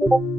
you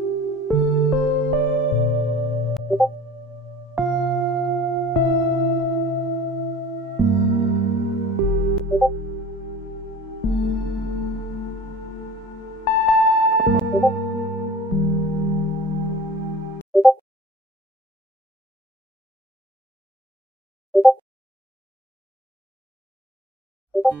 Thank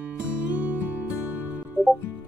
you.